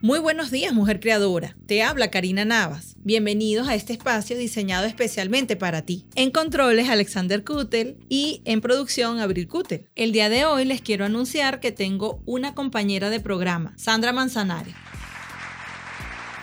Muy buenos días, mujer creadora. Te habla Karina Navas. Bienvenidos a este espacio diseñado especialmente para ti. En controles, Alexander Kutel y en producción, Abril Kutel. El día de hoy les quiero anunciar que tengo una compañera de programa, Sandra Manzanares.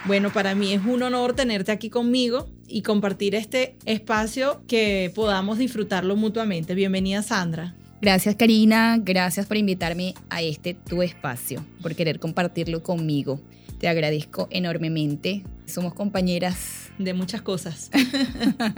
Bueno, para mí es un honor tenerte aquí conmigo y compartir este espacio que podamos disfrutarlo mutuamente. Bienvenida, Sandra. Gracias Karina, gracias por invitarme a este tu espacio, por querer compartirlo conmigo. Te agradezco enormemente. Somos compañeras de muchas cosas.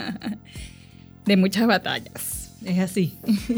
de muchas batallas. Es así.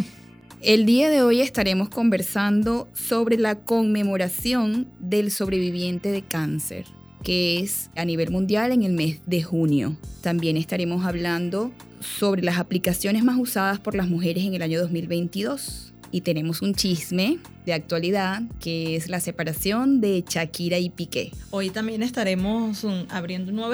El día de hoy estaremos conversando sobre la conmemoración del sobreviviente de cáncer que es a nivel mundial en el mes de junio. También estaremos hablando sobre las aplicaciones más usadas por las mujeres en el año 2022. Y tenemos un chisme de actualidad que es la separación de Shakira y Piqué. Hoy también estaremos abriendo un nuevo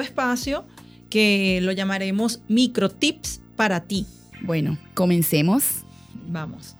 espacio que lo llamaremos micro tips para ti. Bueno, comencemos. Vamos.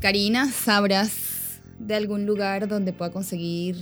Karina, ¿sabrás de algún lugar donde pueda conseguir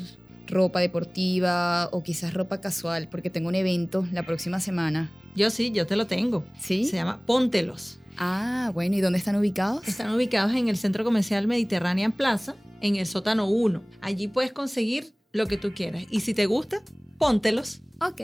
ropa deportiva o quizás ropa casual, porque tengo un evento la próxima semana. Yo sí, yo te lo tengo. ¿Sí? Se llama Póntelos. Ah, bueno, ¿y dónde están ubicados? Están ubicados en el Centro Comercial Mediterranean Plaza, en el sótano 1. Allí puedes conseguir lo que tú quieras. Y si te gusta, póntelos. Ok.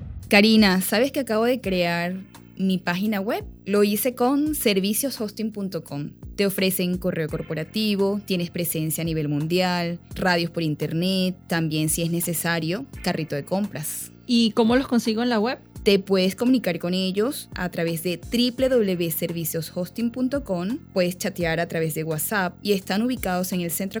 Karina, ¿sabes que acabo de crear mi página web. Lo hice con servicioshosting.com. Te ofrecen correo corporativo, tienes presencia a nivel mundial, radios por internet, también si es necesario, carrito de compras. ¿Y cómo los consigo en la web? Te puedes comunicar con ellos a través de www.servicioshosting.com, puedes chatear a través de WhatsApp y están ubicados en el Centro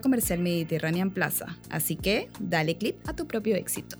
Comercial Mediterranean Plaza. Así que dale clic a tu propio éxito.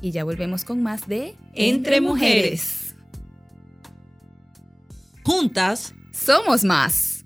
Y ya volvemos con más de Entre, mujeres. Juntas somos más.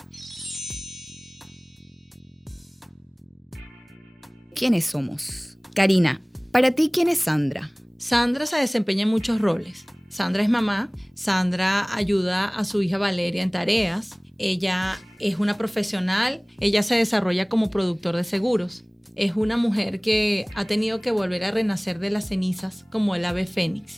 ¿Quiénes somos? Karina, para ti, ¿quién es Sandra? Sandra se desempeña en muchos roles. Sandra es mamá, Sandra ayuda a su hija Valeria en tareas, ella es una profesional, ella se desarrolla como productor de seguros. Es una mujer que ha tenido que volver a renacer de las cenizas como el ave fénix.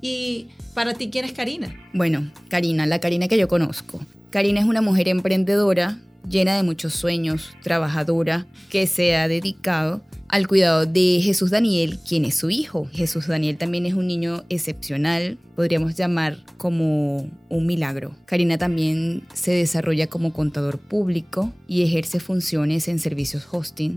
Y para ti, ¿quién es Karina? Bueno, Karina, la Karina que yo conozco. Karina es una mujer emprendedora, llena de muchos sueños, trabajadora, que se ha dedicado al cuidado de Jesús Daniel, quien es su hijo. Jesús Daniel también es un niño excepcional, podríamos llamar como un milagro. Karina también se desarrolla como contador público y ejerce funciones en servicios hosting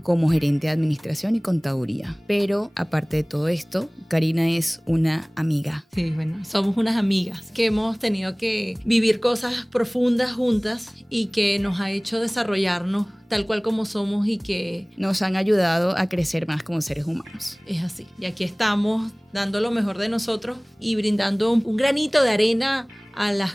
como gerente de administración y contaduría. Pero aparte de todo esto, Karina es una amiga. Sí, bueno, somos unas amigas que hemos tenido que vivir cosas profundas juntas y que nos ha hecho desarrollarnos tal cual como somos y que nos han ayudado a crecer más como seres humanos. Es así. Y aquí estamos dando lo mejor de nosotros y brindando un, granito de arena a las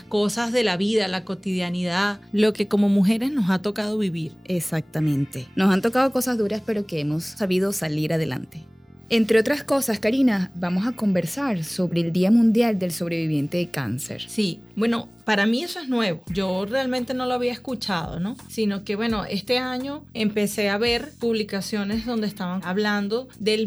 cosas de la vida, a la cotidianidad, lo que como mujeres nos ha tocado vivir. Exactamente. Nos han tocado cosas duras, pero que hemos sabido salir adelante. Entre otras cosas, Karina, vamos a conversar sobre el Día Mundial del Sobreviviente de Cáncer. Sí, bueno, para mí eso es nuevo. Yo realmente no lo había escuchado, ¿no? Sino que, bueno, este año empecé a ver publicaciones donde estaban hablando del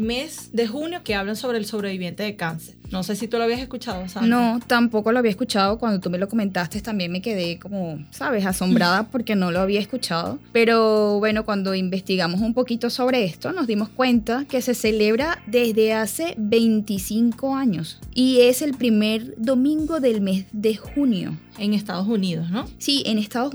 mes de junio que hablan sobre el sobreviviente de cáncer. No sé si tú lo habías escuchado, Sandra. No, tampoco lo había escuchado. Cuando tú me lo comentaste también me quedé como, sabes, asombrada porque no lo había escuchado. Pero bueno, cuando investigamos un poquito sobre esto, nos dimos cuenta que se celebra desde hace 25 años y es el primer domingo del mes de junio. En Estados Unidos, ¿no? Sí, en Estados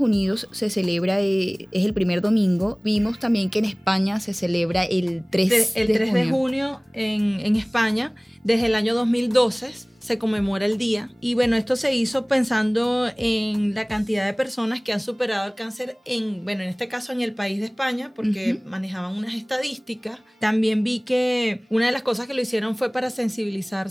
Unidos se celebra, eh, es el primer domingo. Vimos también que en España se celebra el 3 de, el 3 de junio en, en España desde el año 2012 se conmemora el día. Y bueno, esto se hizo pensando en la cantidad de personas que han superado el cáncer en, bueno, en este caso en el país de España, porque manejaban unas estadísticas. También vi que una de las cosas que lo hicieron fue para sensibilizar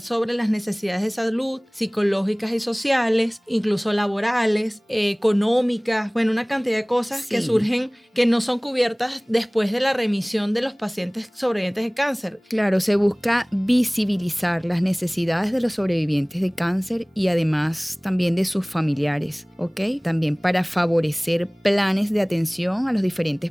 sobre las necesidades de salud psicológicas y sociales, incluso laborales, eh, económicas, bueno, una cantidad de cosas que surgen que no son cubiertas después de la remisión de los pacientes sobrevivientes de cáncer. Claro, se busca visibilizar las necesidades de los sobrevivientes de cáncer y además también de sus familiares, ¿ok? También para favorecer planes de atención a las diferentes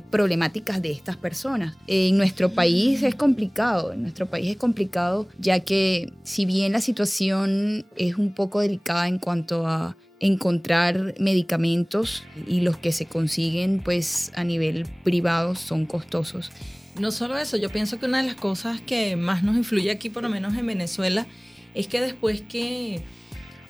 problemáticas de estas personas. En nuestro país es complicado, en nuestro país es complicado ya que si bien la situación es un poco delicada en cuanto a encontrar medicamentos y los que se consiguen pues a nivel privado son costosos. No solo eso, yo pienso que una de las cosas que más nos influye aquí, por lo menos en Venezuela, es que después que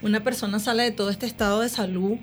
una persona sale de todo este estado de salud,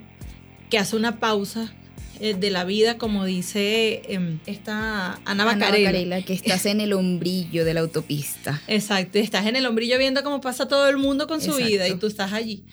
que hace una pausa eh, de la vida, como dice em, esta Ana Bacarela. que estás en el hombrillo de la autopista. Exacto, estás en el hombrillo viendo cómo pasa todo el mundo con su vida y tú estás allí.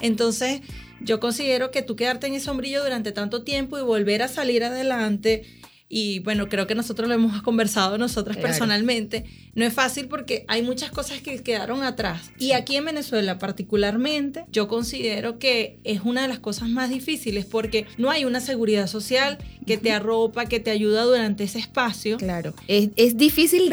Entonces, yo considero que tú quedarte en ese hombrillo durante tanto tiempo y volver a salir adelante y bueno, creo que nosotros lo hemos conversado nosotras personalmente. No es fácil porque hay muchas cosas que quedaron atrás. Y aquí en Venezuela particularmente, yo considero que es una de las cosas más difíciles porque no hay una seguridad social que te arropa, que te ayuda durante ese espacio. Claro. Es, es difícil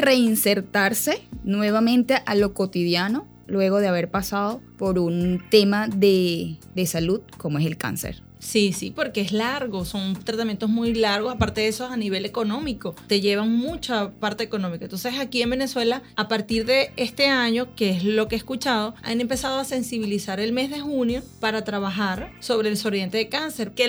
reinsertarse nuevamente a lo cotidiano luego de haber pasado por un tema de, de salud como es el cáncer. Sí, sí, porque es largo, son tratamientos muy largos, aparte de eso a nivel económico, te llevan mucha parte económica. Entonces aquí en Venezuela, a partir de este año, que es lo que he escuchado, han empezado a sensibilizar el mes de junio para trabajar sobre el sobreviviente de cáncer, que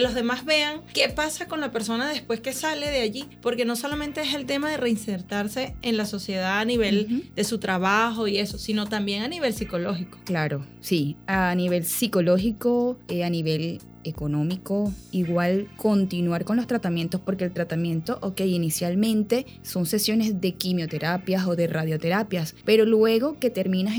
los demás vean qué pasa con la persona después que sale de allí, porque no solamente es el tema de reinsertarse en la sociedad a nivel de su trabajo y eso, sino también a nivel psicológico. Claro, sí, a nivel psicológico, eh, a nivel económico, igual continuar con los tratamientos porque el tratamiento, ok, inicialmente son sesiones de quimioterapias o de radioterapias, pero luego que terminas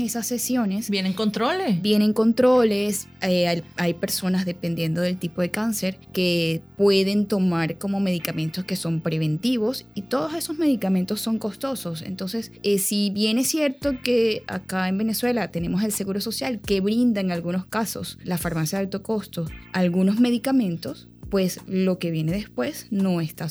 esas sesiones... Vienen controles. Vienen controles, eh, hay, hay, personas dependiendo del tipo de cáncer que pueden tomar como medicamentos que son preventivos y todos esos medicamentos son costosos. Entonces, eh, si bien es cierto que acá en Venezuela tenemos el Seguro Social que brinda en algunos casos la farmacia de alto costo, algunos medicamentos, pues lo que viene después no está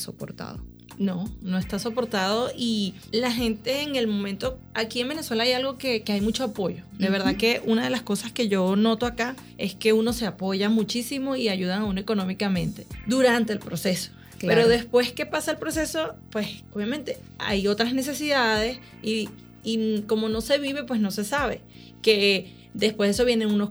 soportado. No, no está soportado y la gente en el momento, aquí en Venezuela hay algo que, hay mucho apoyo. De verdad que una de las cosas que yo noto acá es que uno se apoya muchísimo y ayudan a uno económicamente durante el proceso. Pero después que pasa el proceso, pues obviamente hay otras necesidades y, y como no se vive, pues no se sabe. Que Después de eso vienen unos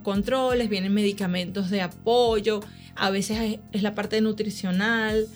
controles, vienen medicamentos de apoyo, a veces es la parte nutricional.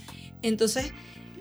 Entonces,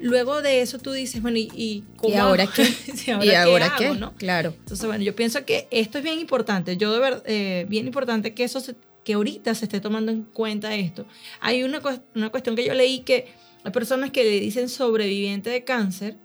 luego de eso tú dices, bueno, ¿y, cómo ahora qué? ¿Y ahora qué? Claro. Entonces, bueno, yo pienso que esto es bien importante. Yo de verdad, eh, bien importante que eso que ahorita se esté tomando en cuenta esto. Hay una, una cuestión que yo leí que hay personas que le dicen sobreviviente de cáncer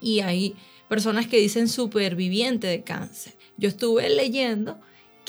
y hay personas que dicen superviviente de cáncer. Yo estuve leyendo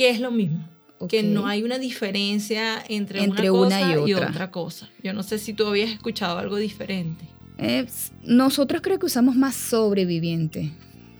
que es lo mismo. Que no hay una diferencia entre, una, cosa y, otra. cosa. Yo no sé si tú habías escuchado algo diferente. Eh, nosotros creo que usamos más sobreviviente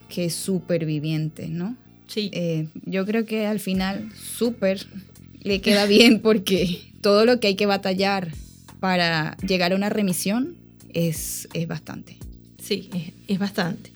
que superviviente, ¿no? Sí. Eh, yo creo que al final super le queda bien porque todo lo que hay que batallar para llegar a una remisión es, es bastante. Sí, es, es bastante.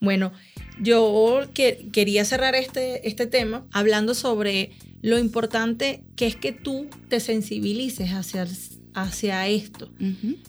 Bueno, yo quería cerrar este, este tema hablando sobre lo importante que es que tú te sensibilices hacia, hacia esto.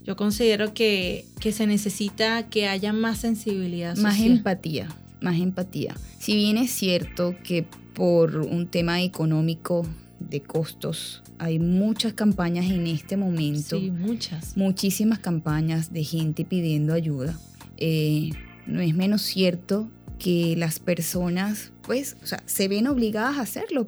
Yo considero que, se necesita que haya más sensibilidad. Más empatía, más empatía. Si bien es cierto que por un tema económico de costos, hay muchas campañas en este momento. Sí, muchas. Muchísimas campañas de gente pidiendo ayuda. Eh, no es menos cierto que las personas pues, o sea, se ven obligadas a hacerlo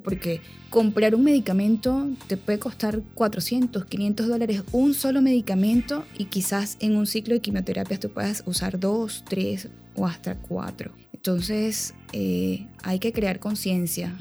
porque comprar un medicamento te puede costar 400, 500 dólares un solo medicamento y quizás en un ciclo de quimioterapias tú puedas usar dos, tres o hasta cuatro. Entonces eh, hay que crear conciencia,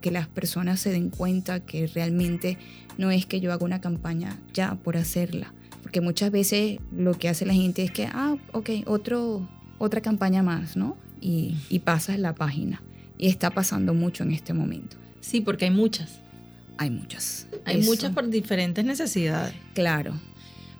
que las personas se den cuenta que realmente no es que yo haga una campaña ya por hacerla, porque muchas veces lo que hace la gente es que, ah, ok, otro, otra campaña más, ¿no? Y, y pasas la página. Y está pasando mucho en este momento. Sí, porque hay muchas. Hay muchas. Hay muchas por diferentes necesidades. Claro.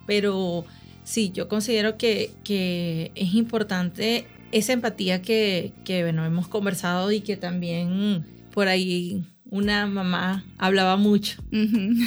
Pero sí, yo considero que, que es importante esa empatía que, que bueno, hemos conversado y que también por ahí una mamá hablaba mucho,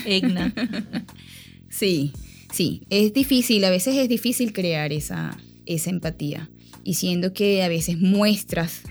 Egna. sí, sí, es difícil, a veces es difícil crear esa, esa empatía. Y siendo que a veces muestras,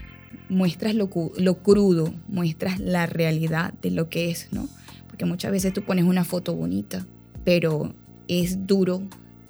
muestras lo, lo crudo, muestras la realidad de lo que es, ¿no? Porque muchas veces tú pones una foto bonita, pero es duro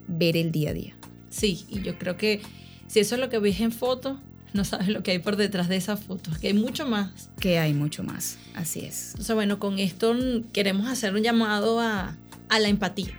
ver el día a día. Sí, y yo creo que si eso es lo que ves en foto, no sabes lo que hay por detrás de esa foto, que hay mucho más. Que hay mucho más, así es. Entonces, bueno, con esto queremos hacer un llamado a, la empatía,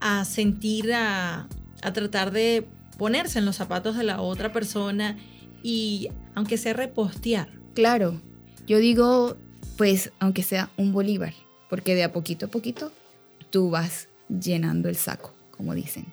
a sentir, a, a tratar de ponerse en los zapatos de la otra persona y aunque sea repostear. Claro, yo digo, pues aunque sea un bolívar, porque de a poquito a poquito tú vas llenando el saco, como dicen.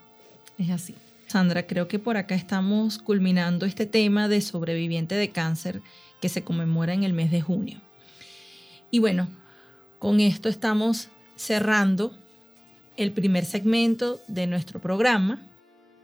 Es así. Sandra, creo que por acá estamos culminando este tema de sobreviviente de cáncer que se conmemora en el mes de junio. Y bueno, con esto estamos cerrando el primer segmento de nuestro programa.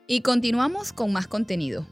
Y continuamos con más contenido.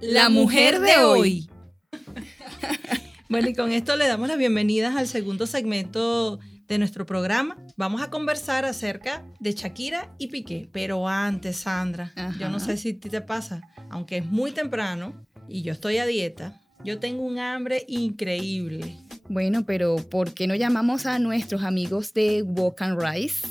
La mujer de hoy. bueno, y con esto le damos las bienvenidas al segundo segmento de nuestro programa. Vamos a conversar acerca de Shakira y Piqué. Pero antes, Sandra, yo no sé si te pasa, aunque es muy temprano y yo estoy a dieta, yo tengo un hambre increíble. Bueno, pero ¿por qué no llamamos a nuestros amigos de Walk and Rice?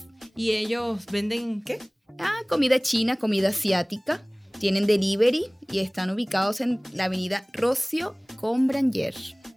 ¿Y ellos venden qué? Ah, comida china, comida asiática. Tienen delivery y están ubicados en la avenida Rocio con Branger.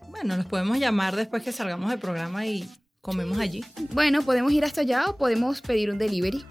Bueno, los podemos llamar después que salgamos del programa y comemos allí. Bueno, podemos ir hasta allá o podemos pedir un delivery.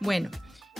Bueno,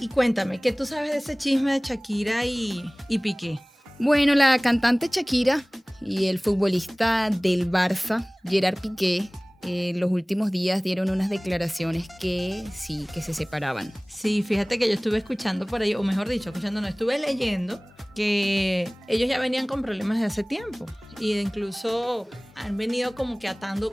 y cuéntame, ¿qué tú sabes de ese chisme de Shakira y, y Piqué? Bueno, la cantante Shakira y el futbolista del Barça, Gerard Piqué, en los últimos días dieron unas declaraciones que sí, que se separaban. Sí, fíjate que yo estuve escuchando por ahí, o mejor dicho, escuchando, no, estuve leyendo que ellos ya venían con problemas de hace tiempo y incluso han venido como que atando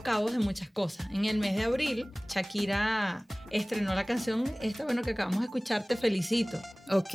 cabos de muchas cosas. En el mes de abril, Shakira estrenó la canción esta, bueno, que acabamos de escuchar, Te Felicito. Ok.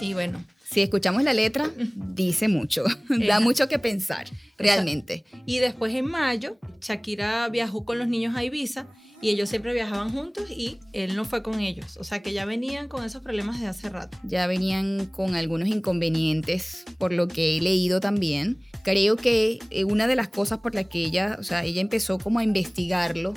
Y bueno, si escuchamos la letra, dice mucho, da mucho que pensar, realmente. Y después en mayo, Shakira viajó con los niños a Ibiza y ellos siempre viajaban juntos y él no fue con ellos. O sea que ya venían con esos problemas de hace rato. Ya venían con algunos inconvenientes, por lo que he leído también. Creo que eh, una de las cosas por las que ella, o sea, ella empezó como a investigarlo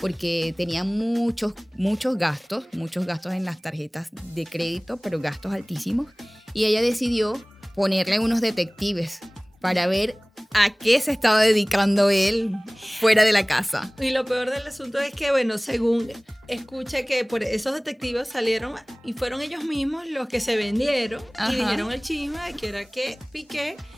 porque tenía muchos, muchos gastos, muchos gastos en las tarjetas de crédito, pero gastos altísimos. Y ella decidió ponerle unos detectives para ver a qué se estaba dedicando él fuera de la casa. Y lo peor del asunto es que, bueno, según escuché que por esos detectives salieron y fueron ellos mismos los que se vendieron y dijeron el chisme de que era que Piqué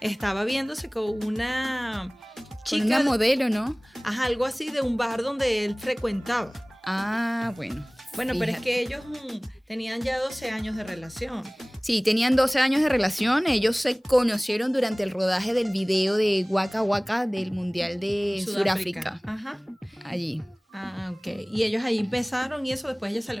estaba viéndose con una chica. una modelo, ¿no? Ajá, algo así de un bar donde él frecuentaba. Ah, bueno. Bueno, pero es que ellos mm, tenían ya 12 años de relación. Sí, tenían 12 años de relación. Ellos se conocieron durante el rodaje del video de Waka Waka del Mundial de Sudáfrica. Ajá. Allí. Ah, ok. Y ellos ahí empezaron y eso, después ella salió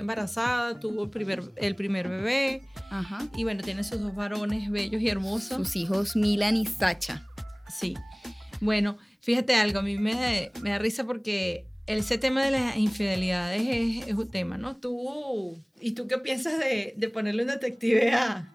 embarazada, tuvo el primer, el primer bebé. Ajá. Y bueno, tiene sus dos varones bellos y hermosos. Sus hijos Milan y Sacha. Sí. Bueno, Fíjate algo, a mí me, da risa porque ese tema de las infidelidades es, un tema, ¿no? Tú, ¿y tú qué piensas de, de ponerle un detective a...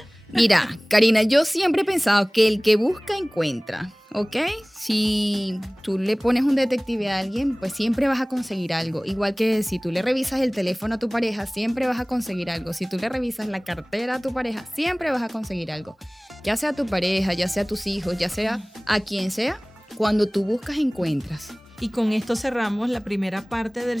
Mira, Karina, yo siempre he pensado que el que busca encuentra, ¿ok? Si tú le pones un detective a alguien, pues siempre vas a conseguir algo. Igual que si tú le revisas el teléfono a tu pareja, siempre vas a conseguir algo. Si tú le revisas la cartera a tu pareja, siempre vas a conseguir algo. Ya sea tu pareja, ya sea tus hijos, ya sea a quien sea, cuando tú buscas, encuentras. Y con esto cerramos la primera parte del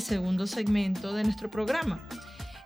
segundo segmento de nuestro programa,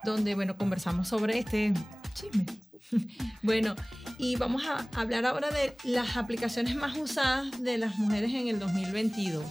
donde, bueno, conversamos sobre este chisme. Bueno, y vamos a hablar ahora de las aplicaciones más usadas de las mujeres en el 2022.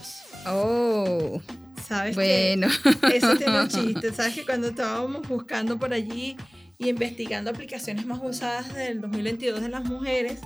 Oh, ¿Sabes bueno. que eso tiene un chiste? ¿Sabes que cuando estábamos buscando por allí y investigando aplicaciones más usadas del 2022 de las mujeres,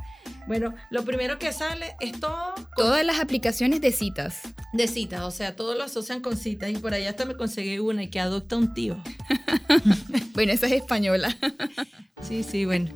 bueno, lo primero que sale es todo Todas las aplicaciones de citas. de citas, o sea, todos lo asocian con citas y por ahí hasta me conseguí una y que adopta un tío. Bueno, esa es española. Sí, sí, bueno.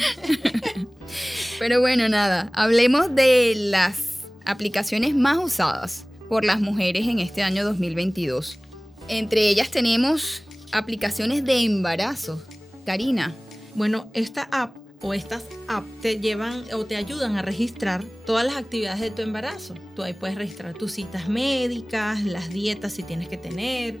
Pero bueno, nada, hablemos de las aplicaciones más usadas por las mujeres en este año 2022. Entre ellas tenemos aplicaciones de embarazo. Karina, Bueno, esta app o estas apps te llevan o te ayudan a registrar todas las actividades de tu embarazo. Tú ahí puedes registrar tus citas médicas, las dietas si tienes que tener,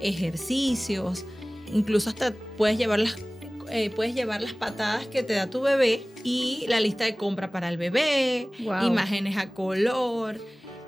ejercicios, incluso hasta puedes llevar las, eh, puedes llevar las patadas que te da tu bebé y la lista de compra para el bebé, Wow. imágenes a color,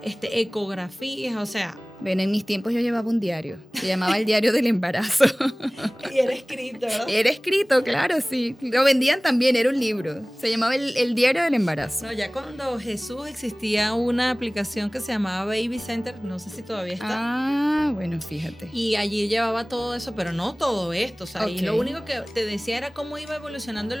este, ecografías, o sea, ven, en mis tiempos yo llevaba un diario. Se llamaba el diario del embarazo. y era escrito. Era escrito, claro, sí. Lo vendían también, era un libro. Se llamaba el, el diario del embarazo. No, ya cuando Jesús existía una aplicación que se llamaba Baby Center, no sé si todavía está. Ah, bueno, fíjate. Y allí llevaba todo eso, pero no todo esto. O sea, y Ok. lo único que te decía era cómo iba evolucionando el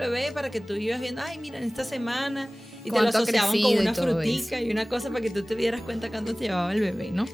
bebé para que tú ibas viendo, ay, mira, en esta semana. Y te lo Cuánto asociaban con y una frutica y una cosa para que tú te dieras cuenta cuándo te llevaba el bebé, ¿no?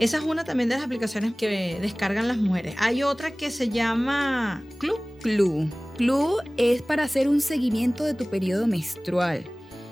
Esa es una también de las aplicaciones que descargan las mujeres. Hay otra que se llama Club. Clue. Clue es para hacer un seguimiento de tu periodo menstrual,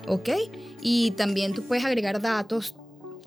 ¿ok? Y también tú puedes agregar datos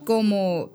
como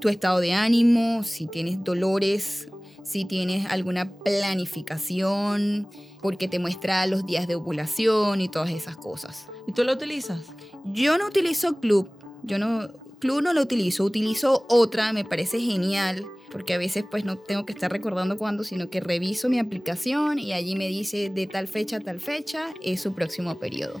tu estado de ánimo, si tienes dolores, si tienes alguna planificación, porque te muestra los días de ovulación y todas esas cosas. ¿Y tú lo utilizas? Yo no utilizo Club, yo no, Club no lo utilizo, utilizo otra, me parece genial, porque a veces pues no tengo que estar recordando cuándo, sino que reviso mi aplicación y allí me dice de tal fecha a tal fecha es su próximo periodo.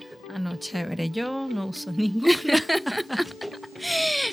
Ah, no, chévere. Yo no uso ninguna.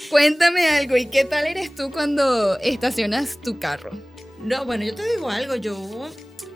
Cuéntame algo, ¿y qué tal eres tú cuando estacionas tu carro? No, bueno, yo te digo algo, yo,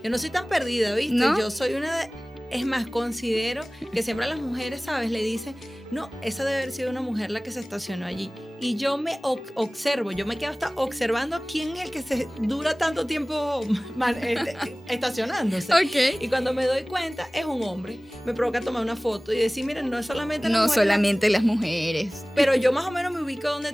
yo no soy tan perdida, ¿viste? ¿No? Yo soy una de... Es más, considero que siempre a las mujeres, ¿sabes? Le dicen, no, esa debe haber sido una mujer la que se estacionó allí. Y yo me observo, yo me quedo hasta observando quién es el que se dura tanto tiempo man- este, estacionándose. Ok. Y cuando me doy cuenta, es un hombre. Me provoca tomar una foto y decir, miren, no es solamente la No mujer, solamente las mujeres. Pero yo más o menos me ubico donde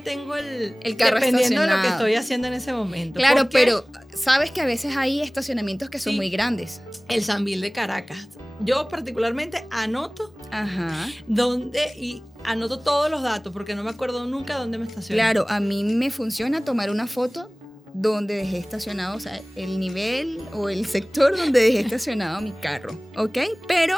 tengo el, El carro dependiendo de lo que estoy haciendo en ese momento. Claro, pero sabes que a veces hay estacionamientos que son Sí. muy grandes. El Sambil de Caracas. Yo particularmente anoto Ajá. dónde y anoto todos los datos porque no me acuerdo nunca dónde me estacioné. Claro, a mí me funciona tomar una foto donde dejé estacionado, o sea, el nivel o el sector donde dejé estacionado mi carro, ¿ok? Pero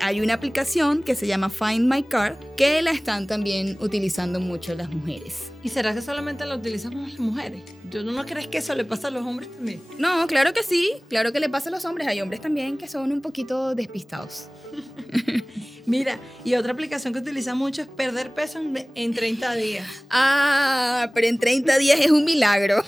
hay una aplicación que se llama Find My Car que la están también utilizando mucho las mujeres. ¿Y será que solamente lo utilizamos las mujeres? Yo no, crees que eso le pasa a los hombres también. No, claro que sí, claro que le pasa a los hombres, hay hombres también que son un poquito despistados. Mira, y otra aplicación que utiliza mucho es perder peso en, en 30 días. Ah, pero en 30 días es un milagro.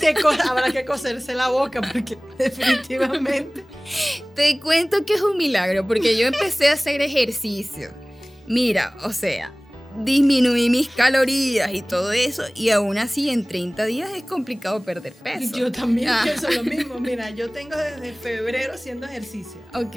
Te habrá que coserse la boca porque definitivamente. Te cuento que es un milagro porque yo empecé a hacer ejercicio. Mira, o sea, disminuí mis calorías y todo eso y aún así en 30 días es complicado perder peso. Yo también Ah. pienso lo mismo. Mira, yo tengo desde febrero haciendo ejercicio. Ok.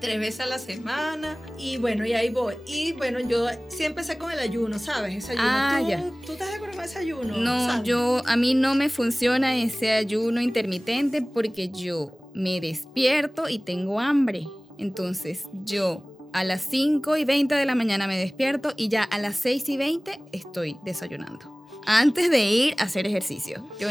tres veces a la semana y bueno, y ahí voy. Y bueno, yo sí empecé con el ayuno, ¿sabes? Ese ayuno. Ah, ¿Tú, ya. ¿Tú estás de acuerdo con ese ayuno? No, yo a mí no me funciona ese ayuno intermitente porque yo me despierto y tengo hambre. Entonces, yo a las 5 y 20 de la mañana me despierto y ya a las 6 y 20 estoy desayunando. Antes de ir a hacer ejercicio, yo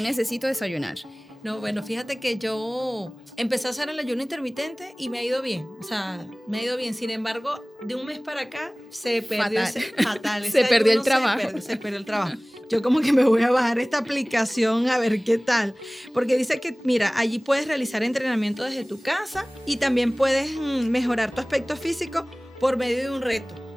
necesito desayunar. No, bueno, fíjate que yo empecé a hacer el ayuno intermitente y me ha ido bien. O sea, me ha ido bien. Sin embargo, de un mes para acá se perdió Fatal. ese- fatal. Se Ese perdió el trabajo. Se perdió, se perdió el trabajo. Yo como que me voy a bajar esta aplicación a ver qué tal. Porque dice que, mira, allí puedes realizar entrenamiento desde tu casa y también puedes mm, mejorar tu aspecto físico por medio de un reto.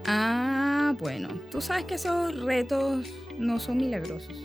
Ah, bueno, tú sabes que esos retos no son milagrosos.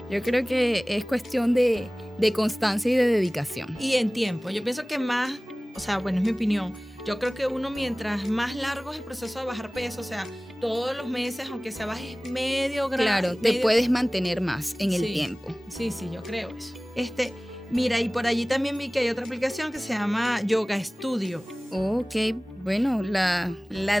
Yo creo que es cuestión de, de constancia y de dedicación. Y en tiempo. Yo pienso que más, o sea, bueno, es mi opinión. Yo creo que uno mientras más largo es el proceso de bajar peso, o sea, todos los meses, aunque sea bajes medio grado. Claro, te puedes mantener más en el tiempo. Sí, sí, yo creo eso. Este, mira, y por allí también vi que hay otra aplicación que se llama Yoga Studio. Ok, bueno, la, la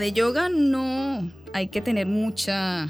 de yoga no hay que tener mucha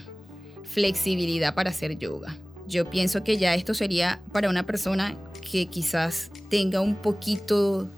flexibilidad para hacer yoga. Yo pienso que ya esto sería para una persona que quizás tenga un poquito,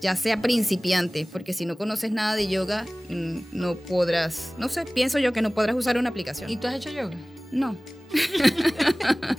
ya sea principiante, porque si no conoces nada de yoga, mm, no podrás, no sé, pienso yo que no podrás usar una aplicación. ¿Y tú has hecho yoga? no.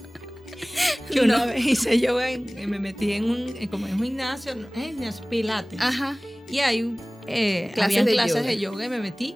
Que una No. vez hice yoga, en- me metí en un, en como en un gimnasio, no, es gimnasio, pilates. Ajá. Y hay eh, Clases habían de clases yoga. de yoga y me metí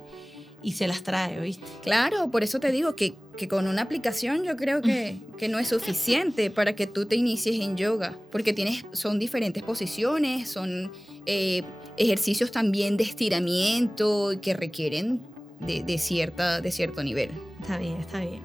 y se las trae, ¿oíste? Claro, por eso te digo que, que con una aplicación yo creo que, que no es suficiente para que tú te inicies en yoga, porque tienes, son diferentes posiciones, son eh, ejercicios también de estiramiento que requieren de, de cierta, de cierto nivel. Está bien, está bien.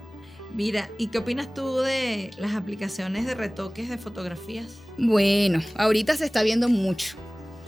Mira, ¿y qué opinas tú de las aplicaciones de retoques de fotografías? Bueno, ahorita se está viendo mucho.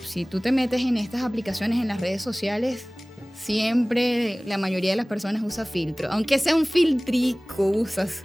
Si tú te metes en estas aplicaciones en las redes sociales, siempre la mayoría de las personas usa filtro. Aunque sea un filtrico usas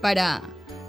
para,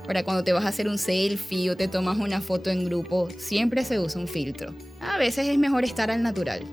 para cuando te vas a hacer un selfie o te tomas una foto en grupo, siempre se usa un filtro. A veces es mejor estar al natural.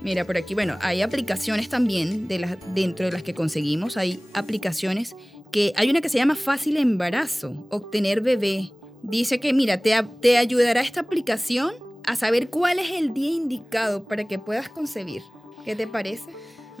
Mira, por aquí, bueno, hay aplicaciones también dentro de las que conseguimos. Hay aplicaciones que hay una que se llama Fácil Embarazo, Obtener Bebé. Dice que, mira, te, te ayudará esta aplicación a saber cuál es el día indicado para que puedas concebir. ¿Qué te parece?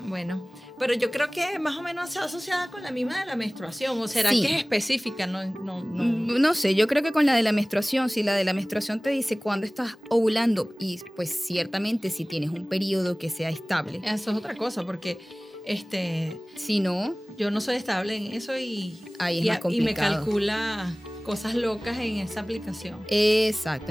Bueno, pero yo creo que más o menos se asociada con la misma de la menstruación, o será Sí. que es específica, no, no, no. Mm, No sé, yo creo que con la de la menstruación, si la de la menstruación te dice cuándo estás ovulando y pues ciertamente si tienes un periodo que sea estable. Eso es otra cosa, porque este, Si no, yo no soy estable en eso y, ahí es y, más y me complicado. calcula cosas locas en esa aplicación. Exacto,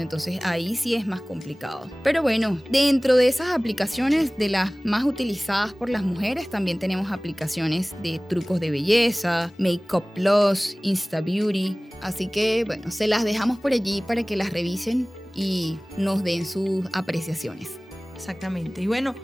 entonces ahí sí es más complicado. Pero bueno, dentro de esas aplicaciones de las más utilizadas por las mujeres, también tenemos aplicaciones de trucos de belleza, Makeup Plus, Insta Beauty. Así que bueno, se las dejamos por allí para que las revisen y nos den sus apreciaciones. Exactamente. Y bueno,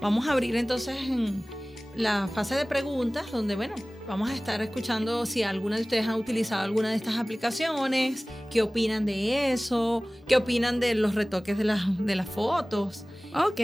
vamos a abrir entonces en la fase de preguntas, donde bueno, vamos a estar escuchando si alguna de ustedes han utilizado alguna de estas aplicaciones, qué opinan de eso, qué opinan de los retoques de las, de las fotos. Ok,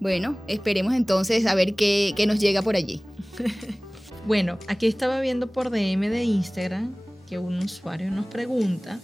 bueno, esperemos entonces a ver qué, qué nos llega por allí. Bueno, aquí estaba viendo por DM de Instagram que un usuario nos pregunta,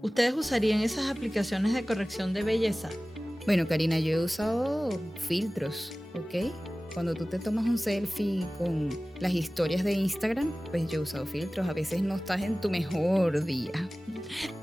¿ustedes usarían esas aplicaciones de corrección de belleza? Bueno, Karina, yo he usado filtros, ¿ok? Cuando tú te tomas un selfie con las historias de Instagram, pues yo he usado filtros. A veces no estás en tu mejor día.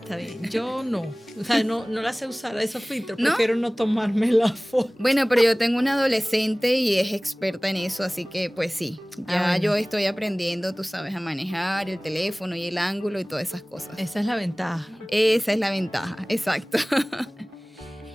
Está bien, yo no, o sea, no, no la sé usar a esos filtros, ¿No? prefiero no tomarme la foto. Bueno, pero yo tengo una adolescente y es experta en eso, así que pues sí, ya Ah, yo estoy aprendiendo, tú sabes, a manejar el teléfono y el ángulo y todas esas cosas. Esa es la ventaja. Esa es la ventaja, exacto.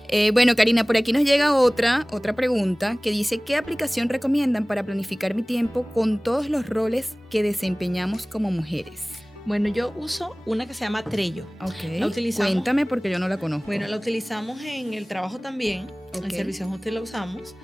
Eh, bueno, Karina, por aquí nos llega otra, otra pregunta que dice, ¿qué aplicación recomiendan para planificar mi tiempo con todos los roles que desempeñamos como mujeres? Bueno, yo uso una que se llama Trello. Ok. ¿La utilizamos? Cuéntame porque yo no la conozco. Bueno, la utilizamos en el trabajo también, en servicios útiles la usamos.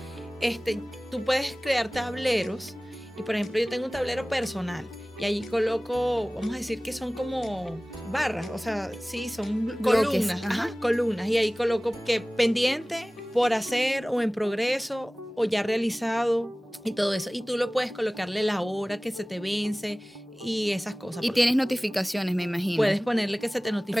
Este, tú puedes crear tableros y por ejemplo yo tengo un tablero personal y allí coloco, vamos a decir que son como barras, o sea, sí, son columnas, ajá. ajá, columnas y ahí coloco que pendiente, por hacer o en progreso o ya realizado y todo eso. Y tú lo puedes colocarle la hora que se te vence y esas cosas. y porque tienes notificaciones, me imagino. Puedes ponerle que se te notifique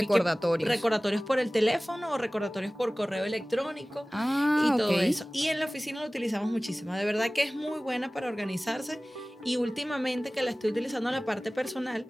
Recordatorios. recordatorios por el teléfono o recordatorios por correo electrónico Ah, y todo ok. eso. Y en la oficina lo utilizamos muchísimo. De verdad que es muy buena para organizarse y últimamente que la estoy utilizando en la parte personal,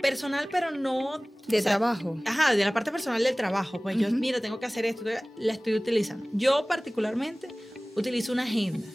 personal pero no De o sea, trabajo. Ajá, de la parte personal del trabajo. Pues yo, Ujú. mira, tengo que hacer esto, la estoy utilizando. Yo particularmente utilizo una agenda,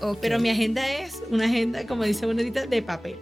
Ok. pero mi agenda es una agenda, como dice uno ahorita, de papel.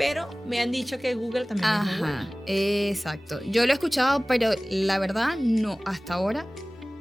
Pero me han dicho que Google también es muy Ajá, buena. exacto. Yo lo he escuchado, pero la verdad no, hasta ahora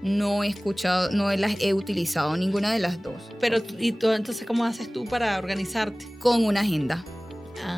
no he escuchado, no las he utilizado ninguna de las dos. Pero, ¿y tú entonces cómo haces tú para organizarte? Con una agenda,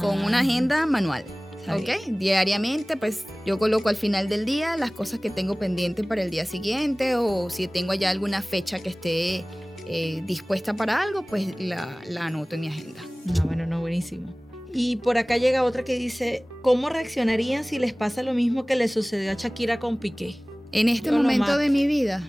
con una Ah. agenda manual. Está ¿Ok? Diariamente, pues yo coloco al final del día las cosas que tengo pendiente para el día siguiente o si tengo ya alguna fecha que esté eh, dispuesta para algo, pues la, la anoto en mi agenda. No, bueno, no, buenísimo. Y por acá llega otra que dice, ¿cómo reaccionarían si les pasa lo mismo que le sucedió a Shakira con Piqué? En este Yo momento de mi vida,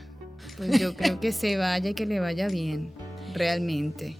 pues yo creo que se vaya y que le vaya bien, realmente.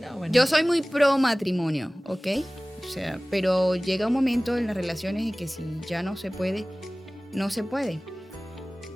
No, bueno. Yo soy muy pro matrimonio, ¿ok? O sea, pero llega un momento en las relaciones en que si ya no se puede, no se puede.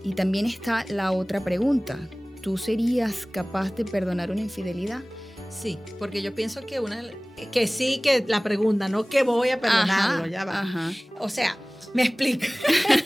Y también está la otra pregunta. ¿Tú serías capaz de perdonar una infidelidad? Sí, porque yo pienso que una que sí que la pregunta, no que voy a perdonarlo, Ajá, ya va. Ajá. O sea, me explico.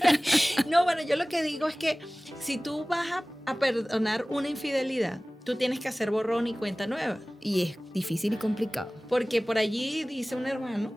no, bueno, yo lo que digo es que si tú vas a, a perdonar una infidelidad, tú tienes que hacer borrón y cuenta nueva. Y es difícil y complicado. Porque por allí dice un hermano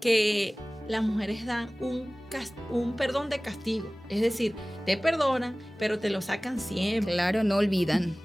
que las mujeres dan un, un perdón de castigo. Es decir, te perdonan, pero te lo sacan siempre. Claro, no olvidan.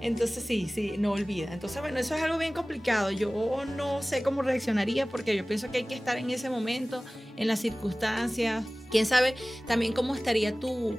Entonces sí, sí, no olvida. Entonces, bueno, eso es algo bien complicado. Yo no sé cómo reaccionaría porque yo pienso que hay que estar en ese momento, en las circunstancias. Quién sabe también cómo estaría tu,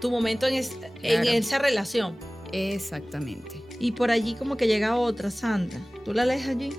tu momento en, es- en esa relación. Exactamente. Y por allí como que llega otra, Sandra. ¿Tú la lees allí?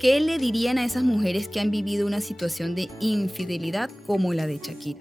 ¿Qué le dirían a esas mujeres que han vivido una situación de infidelidad como la de Shakira?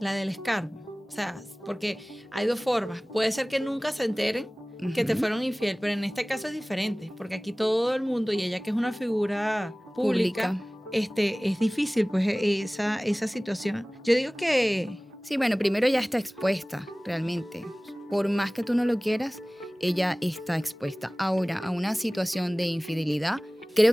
La del escarbo. O sea, porque hay dos formas. Puede ser que nunca se enteren que te fueron infiel, pero en este caso es diferente, porque aquí todo el mundo, y ella que es una figura pública, este, es difícil pues e- esa, esa situación. Yo digo que Sí, bueno, primero ya está expuesta, realmente. Por más que tú no lo quieras, ella está expuesta. Ahora, a una situación de infidelidad, creo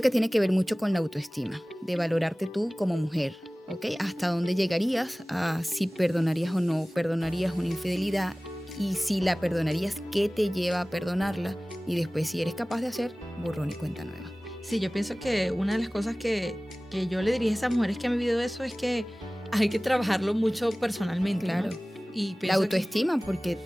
que tiene que ver mucho con la autoestima, de valorarte tú como mujer, ¿ok? Hasta dónde llegarías a si perdonarías o no perdonarías una infidelidad y si la perdonarías, ¿qué te lleva a perdonarla? Y después, si eres capaz de hacer, borrón y cuenta nueva. sí, yo pienso que una de las cosas que, que yo le diría a esas mujeres que han vivido eso es que hay que trabajarlo mucho personalmente. ¿no? Claro. Y La que- autoestima, porque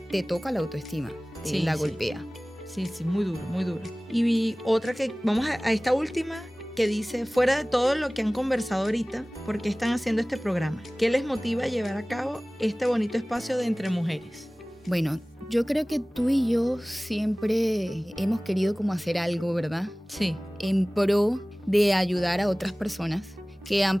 te toca la autoestima, te Sí, la sí. golpea. Sí, sí, muy duro, muy duro. Y vi otra que, vamos a, a esta última, que dice, fuera de todo lo que han conversado ahorita, ¿por qué están haciendo este programa? ¿Qué les motiva a llevar a cabo este bonito espacio de entre mujeres? Bueno, yo creo que tú y yo siempre hemos querido como hacer algo, ¿verdad? Sí, En pro de ayudar a otras personas que han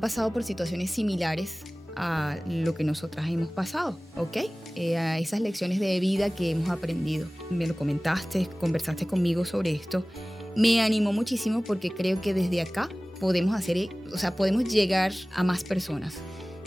pasado por situaciones similares a lo que nosotras hemos pasado, ¿ok? Eh, a esas lecciones de vida que hemos aprendido. Me lo comentaste, conversaste conmigo sobre esto. Me animó muchísimo porque creo que desde acá podemos hacer, o sea, podemos llegar a más personas.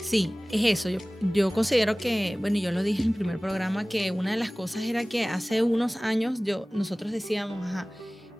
Sí, es eso. Yo, yo considero que, bueno, yo lo dije en el primer programa, que una de las cosas era que hace unos años yo, nosotros decíamos, ajá,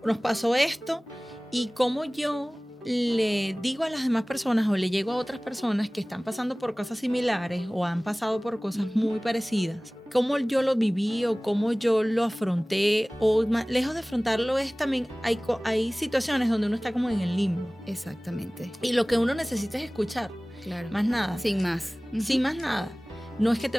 nos pasó esto y cómo yo le digo a las demás personas o le llego a otras personas que están pasando por cosas similares o han pasado por cosas muy parecidas, cómo yo lo viví o cómo yo lo afronté o ma- lejos de afrontarlo es también, hay, hay situaciones donde uno está como en el limbo. Exactamente, y lo que uno necesita es escuchar, claro. más nada. Sin más. Sin más nada. No es que te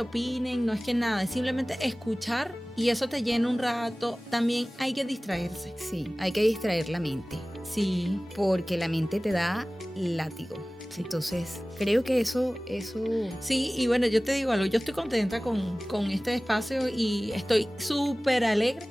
opinen, no es que nada, es simplemente escuchar y eso te llena un rato. También hay que distraerse. Sí, hay que distraer la mente, Sí, porque la mente te da látigo. Entonces, creo que eso, eso, sí, y bueno, yo te digo algo, yo estoy contenta con, con este espacio y estoy súper alegre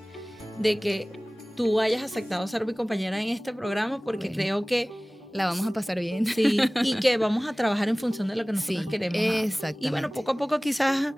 de que tú hayas aceptado ser mi compañera en este programa porque Bueno. creo que la vamos a pasar bien. sí, y que vamos a trabajar en función de lo que nosotros Sí, queremos. exactamente. Y bueno, poco a poco quizás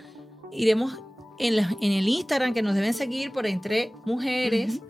iremos en, la- en el Instagram que nos deben seguir por entre mujeres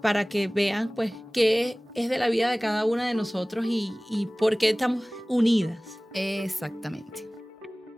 para que vean pues qué es de la vida de cada una de nosotros y, y por qué estamos unidas. Exactamente.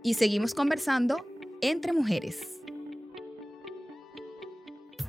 Y seguimos conversando entre mujeres.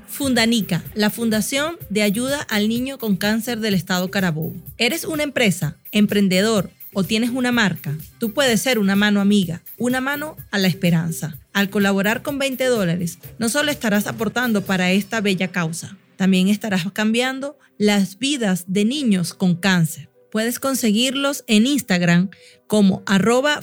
Fundanica, la Fundación de Ayuda al Niño con Cáncer del Estado Carabobo. ¿Eres una empresa, emprendedor o tienes una marca? Tú puedes ser una mano amiga, una mano a la esperanza. Al colaborar con 20 dólares, no solo estarás aportando para esta bella causa, también estarás cambiando las vidas de niños con cáncer. Puedes conseguirlos en Instagram como arroba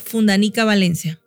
Fundanica Valencia.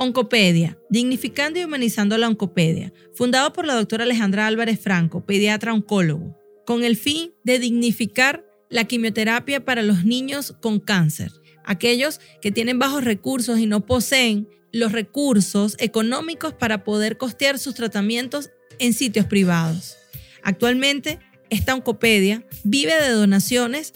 Oncopedia, dignificando y humanizando la oncopedia, fundado por la doctora Alejandra Álvarez Franco, pediatra oncólogo, con el fin de dignificar la quimioterapia para los niños con cáncer, aquellos que tienen bajos recursos y no poseen los recursos económicos para poder costear sus tratamientos en sitios privados. Actualmente, esta Oncopedia vive de donaciones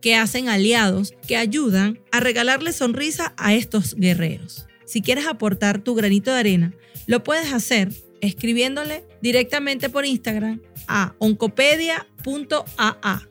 que hacen aliados que ayudan a regalarle sonrisa a estos guerreros. Si quieres aportar tu granito de arena, lo puedes hacer escribiéndole directamente por Instagram a oncopedia.aa.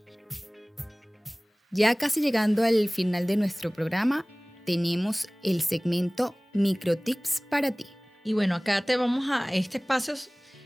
Ya casi llegando al final de nuestro programa, tenemos el segmento Microtips para ti. Y bueno, acá te vamos a, este espacio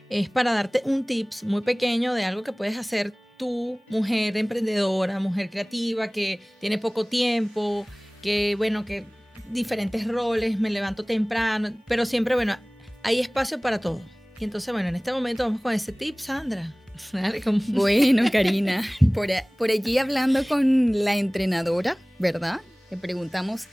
es para darte un tips muy pequeño de algo que puedes hacer tú, mujer emprendedora, mujer creativa, que tiene poco tiempo, que bueno, que diferentes roles, me levanto temprano, pero siempre, bueno, hay espacio para todo. Y entonces, bueno, en este momento vamos con ese tip, Sandra. Bueno, Karina, por, por allí hablando con la entrenadora, ¿verdad? Le preguntamos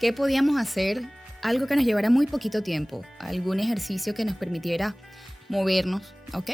qué podíamos hacer, algo que nos llevara muy poquito tiempo, algún ejercicio que nos permitiera movernos, ¿ok?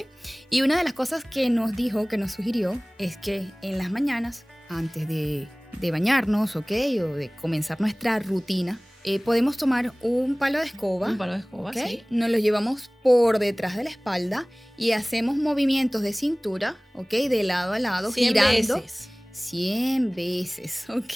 Y una de las cosas que nos dijo, que nos sugirió, es que en las mañanas, antes de, de bañarnos, ¿ok? O de comenzar nuestra rutina, eh, podemos tomar un palo de escoba. Un palo de escoba, sí. Nos lo llevamos por detrás de la espalda y hacemos movimientos de cintura, ¿ok? De lado a lado, 100 girando. veces. 100 veces, ¿ok?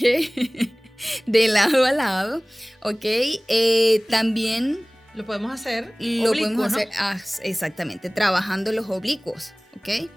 de lado a lado, ¿ok? Eh, también Lo podemos hacer. lo oblicuo, podemos ¿no? hacer, ah, exactamente, trabajando los oblicuos, ¿ok?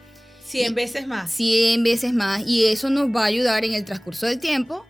100 veces más. 100 veces más y eso nos va a ayudar en el transcurso del tiempo,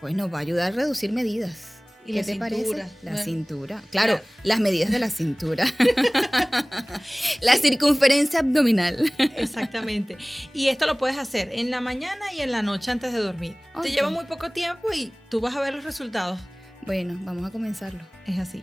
pues nos va a ayudar a reducir medidas. Y ¿Qué la te cintura, parece? La bueno. cintura. Claro, Claro. las medidas de la cintura. la circunferencia abdominal. Exactamente. Y esto lo puedes hacer en la mañana y en la noche antes de dormir. Te lleva muy poco tiempo y tú vas a ver los resultados. Bueno, vamos a comenzarlo. Es así.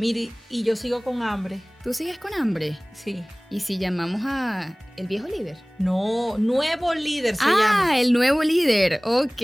Miri, y yo sigo con hambre. ¿Tú sigues con hambre? Sí. ¿Y si llamamos a el viejo líder? No, nuevo líder se ah, llama. el nuevo líder. Ok.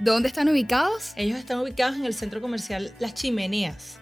¿Dónde están ubicados? Ellos están ubicados en el centro comercial Las Chimeneas.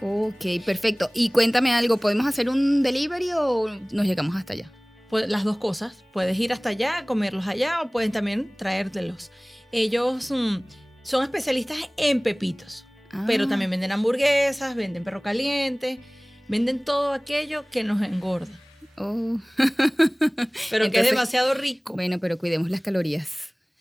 Ok, perfecto. Y cuéntame algo, ¿podemos hacer un delivery o nos llegamos hasta allá? Pues, las dos cosas. Puedes ir hasta allá, comerlos allá o pueden también traértelos. Ellos mm, son especialistas en pepitos, pero Ah, también venden hamburguesas, venden perro caliente, venden todo aquello que nos engorda, oh. pero que es demasiado rico. Bueno, pero cuidemos las calorías.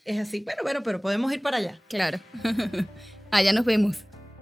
Es así, pero bueno, pero podemos ir para allá. Claro. allá nos vemos.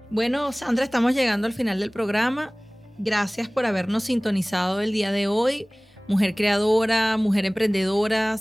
Bueno, Sandra, estamos llegando al final del programa. Gracias por habernos sintonizado el día de hoy. Mujer creadora, mujer emprendedora.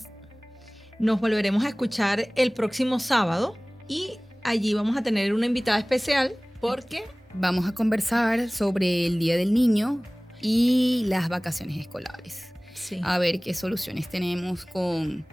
Nos volveremos a escuchar el próximo sábado y allí vamos a tener una invitada especial porque Vamos a conversar sobre el Día del Niño y las vacaciones escolares. sí, A ver qué soluciones tenemos con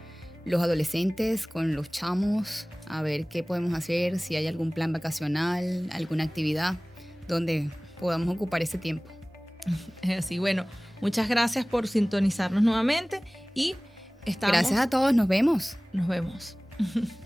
los adolescentes, con los chamos, a ver qué podemos hacer, si hay algún plan vacacional, alguna actividad donde podamos ocupar ese tiempo. es así. Bueno, muchas gracias por sintonizarnos nuevamente y estamos. Gracias a todos, nos vemos. Nos vemos.